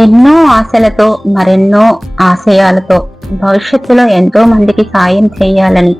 ఎన్నో ఆశలతో మరెన్నో ఆశయాలతో భవిష్యత్తులో ఎంతో మందికి సాయం చేయాలని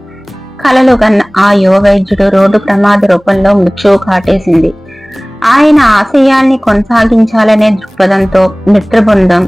కలలు కన్న ఆ యువ వైద్యుడు రోడ్డు ప్రమాద రూపంలో మృత్యువు కాటేసింది. ఆయన ఆశయాల్ని కొనసాగించాలనే దృక్పథంతో మిత్రబృందం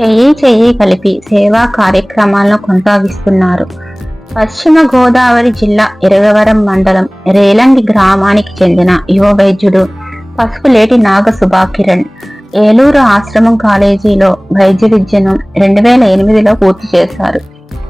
చెయ్యి చెయ్యి కలిపి సేవా కార్యక్రమాలను కొనసాగిస్తున్నారు. పశ్చిమ గోదావరి జిల్లా ఇరగవరం మండలం రేలంగి గ్రామానికి చెందిన యువ వైద్యుడు పసుపులేటి నాగ సుభాకిరణ్ ఏలూరు ఆశ్రమం కాలేజీలో వైద్య విద్యను రెండు వేల ఎనిమిదిలో పూర్తి చేశారు.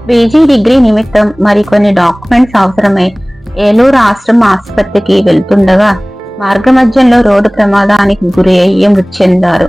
పీజీ డిగ్రీ నిమిత్తం మరికొన్ని డాక్యుమెంట్స్ అవసరమై ఏలూరు ఆశ్రమ ఆసుపత్రికి వెళ్తుండగా మార్గమధ్యంలో రోడ్డు ప్రమాదానికి గురి అయ్యి మృతి చెందారు.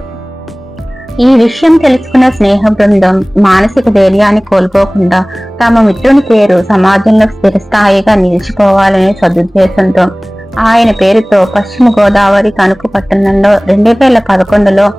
ఈ విషయం తెలుసుకున్న స్నేహ బృందం మానసిక ధైర్యాన్ని కోల్పోకుండా తమ మిత్రుని పేరు సమాజంలో స్థిరస్థాయిగా నిలిచిపోవాలనే సదుద్దేశంతో ఆయన పేరుతో పశ్చిమ గోదావరి తణుకు పట్టణంలో రెండు వేల పదకొండులో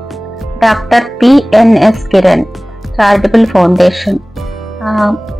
doctor PNS Kiran charitable foundation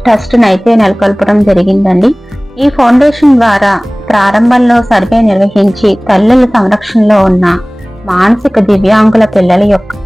trust అయితే నెలకొల్పడం జరిగిందండి. ఈ ఫౌండేషన్ ద్వారా ప్రారంభంలో సర్వే నిర్వహించి తల్లుల సంరక్షణలో ఉన్న మానసిక దివ్యాంగుల పిల్లల యొక్క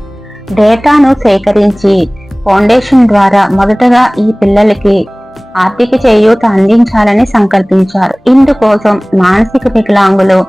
డేటాను సేకరించి ఫౌండేషన్ ద్వారా మొదటగా ఈ పిల్లలకి ఆర్థిక చేయూత అందించాలని సంకల్పించారు. ఇందుకోసం మానసిక వికలాంగులు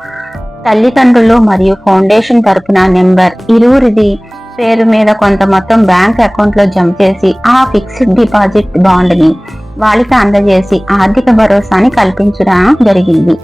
తల్లిదండ్రులు మరియు ఫౌండేషన్ తరపున నెంబర్ ఇరువురిది పేరు మీద కొంత మొత్తం బ్యాంక్ అకౌంట్లో జమ చేసి ఆ ఫిక్స్డ్ డిపాజిట్ బాండ్ని వాళ్ళకి అందజేసి ఆర్థిక భరోసాని కల్పించడం జరిగింది.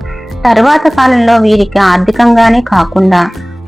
తరువాత కాలంలో వీరికి ఆర్థికంగానే కాకుండా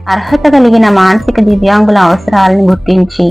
అర్హత కలిగిన మానసిక దివ్యాంగుల అవసరాలను గుర్తించి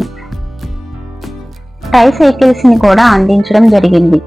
టై సైకిల్స్ని కూడా అందించడం జరిగింది.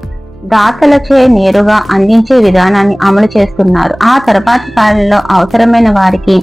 దాతలచే నేరుగా అందించే విధానాన్ని అమలు చేస్తున్నారు. ఆ తర్వాతి కాలంలో అవసరమైన వారికి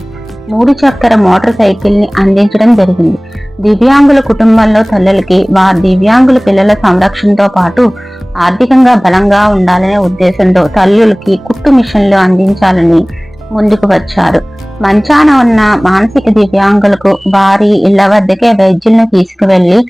మూడు చక్కెర మోటార్ సైకిల్ని అందించడం జరిగింది. దివ్యాంగుల కుటుంబంలో తల్లులకి వారి దివ్యాంగుల పిల్లల సంరక్షణతో పాటు ఆర్థికంగా బలంగా ఉండాలనే ఉద్దేశంతో తల్లులకి కుట్టు మిషన్లు అందించాలని ముందుకు వచ్చారు. మంచాన ఉన్న మానసిక దివ్యాంగులకు వారి ఇళ్ళ వద్దకే వైద్యులను తీసుకువెళ్ళి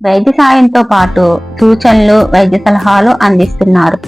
వైద్య సాయంతో పాటు సూచనలు వైద్య సలహాలు అందిస్తున్నారు.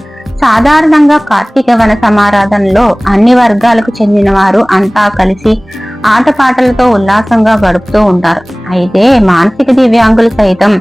సాధారణంగా కార్తీక వన సమారాధనలో అన్ని వర్గాలకు చెందిన వారు అంతా కలిసి ఆటపాటలతో ఉల్లాసంగా గడుపుతూ ఉంటారు. అయితే మానసిక దివ్యాంగులు సైతం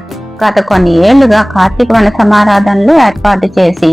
గత కొన్ని ఏళ్ళుగా కార్తీక వన సమారాధనలు ఏర్పాటు చేసి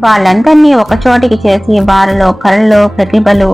వాళ్ళందరినీ ఒక చోటికి చేసి వారిలో కళలు ప్రతిభలు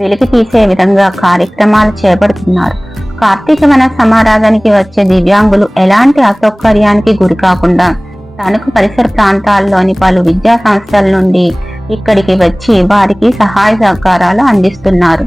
వెలికి తీసే విధంగా కార్యక్రమాలు చేపడుతున్నారు. కార్తీక వన సమారాధనకి వచ్చే దివ్యాంగులు ఎలాంటి అసౌకర్యానికి గురి కాకుండా తణుకు పరిసర ప్రాంతాల్లోని పలు విద్యా సంస్థల నుండి ఇక్కడికి వచ్చి వారికి సహాయ సహకారాలు అందిస్తున్నారు.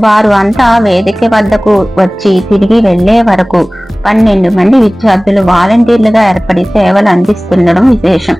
వారు అంతా వేదిక వద్దకు వచ్చి తిరిగి వెళ్ళే వరకు పన్నెండు మంది విద్యార్థులు వాలంటీర్లుగా ఏర్పడి సేవలు అందిస్తుండడం విశేషం.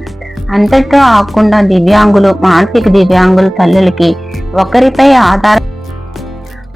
అంతటా ఆకుండా దివ్యాంగులు మానసిక దివ్యాంగుల తల్లులకి ఒకరిపై ఆధార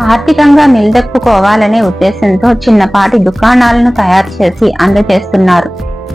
ఆర్థికంగా నిలదొక్కుకోవాలనే ఉద్దేశంతో చిన్నపాటి దుకాణాలను తయారు చేసి అందజేస్తున్నారు.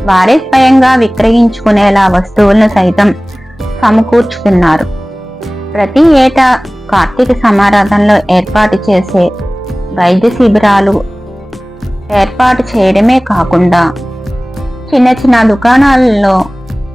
వారే స్వయంగా విక్రయించుకునేలా వస్తువులను సైతం సమకూర్చుతున్నారు ప్రతి ఏటా కార్తీక సమారాధనలో ఏర్పాటు చేసే వైద్య శిబిరాలు ఏర్పాటు చేయడమే కాకుండా చిన్న చిన్న దుకాణాలలో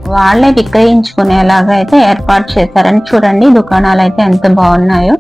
వాళ్ళే విక్రయించుకునేలాగా అయితే ఏర్పాటు చేశారని చూడండి. దుకాణాలు అయితే ఎంత బాగున్నాయో.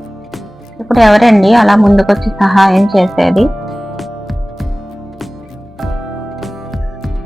ఇప్పుడు ఎవరండి? అలా ముందుకొచ్చి సహాయం చేసేది?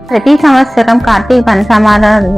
ప్రతి సంవత్సరం కార్తీక పనసమారాలు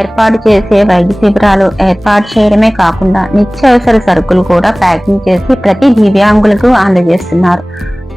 ఏర్పాటు చేసే వైద్య శిబిరాలు ఏర్పాటు చేయడమే కాకుండా నిత్యావసర సరుకులు కూడా ప్యాకింగ్ చేసి ప్రతి దివ్యాంగులకు అందజేస్తున్నారు.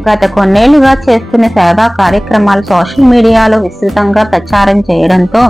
గత కొన్నేళ్ళుగా చేస్తున్న సేవా కార్యక్రమాలు సోషల్ మీడియాలో విస్తృతంగా ప్రచారం చేయడంతో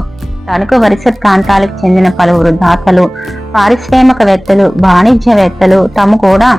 తణుకు వరుస ప్రాంతాలకు చెందిన పలువురు దాతలు పారిశ్రామికవేత్తలు వాణిజ్యవేత్తలు తమ కూడా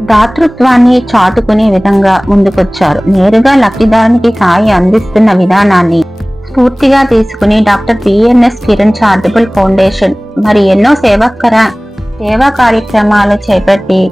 దాతృత్వాన్ని చాటుకునే విధంగా ముందుకొచ్చారు. నేరుగా లబ్ధిదారునికి సాయి అందిస్తున్న విధానాన్ని స్ఫూర్తిగా తీసుకుని doctor PNS Kiran charitable foundation మరి ఎన్నో సేవకర సేవా కార్యక్రమాలు చేపట్టి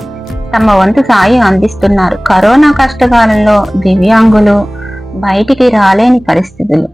తమ వంతు సాయం అందిస్తున్నారు. కరోనా కష్టకాలంలో దివ్యాంగులు బయటికి రాలేని పరిస్థితులు.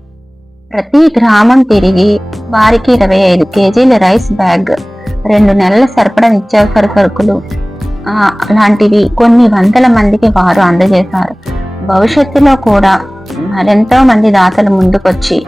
ప్రతి గ్రామం తిరిగి వారికి ఇరవై ఐదు కేజీల రైస్ బ్యాగ్ రెండు నెలల సరిపడా నిత్యావసర సరుకులు లాంటివి అలాంటివి కొన్ని వందల మందికి వారు అందజేశారు. భవిష్యత్తులో కూడా మరెంతో మంది దాతలు ముందుకొచ్చి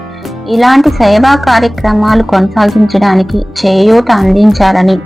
ఇలాంటి సేవా కార్యక్రమాలు కొనసాగించడానికి చేయూట అందించాలని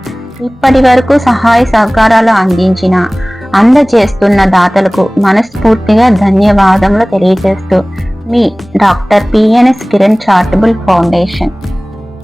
ఇప్పటి వరకు సహాయ సహకారాలు అందించిన అందజేస్తున్న దాతలకు మనస్ఫూర్తిగా ధన్యవాదములు తెలియజేస్తూ మీ doctor PNS Kiran charitable foundation.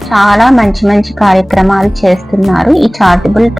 చాలా మంచి మంచి కార్యక్రమాలు చేస్తున్నారు ఈ చారిటబుల్